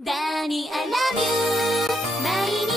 ダニアラビュー毎日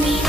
me.